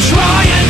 trying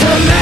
to me.